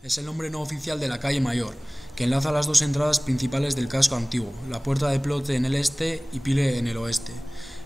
Es el nombre no oficial de la calle Mayor, que enlaza las dos entradas principales del casco antiguo, la Puerta de Plote en el este y Pile en el oeste.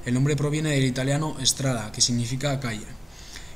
El nombre proviene del italiano strada, que significa calle.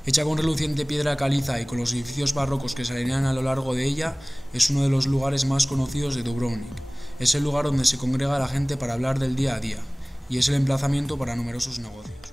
Hecha con reluciente piedra caliza y con los edificios barrocos que se alinean a lo largo de ella, es uno de los lugares más conocidos de Dubrovnik. Es el lugar donde se congrega la gente para hablar del día a día, y es el emplazamiento para numerosos negocios.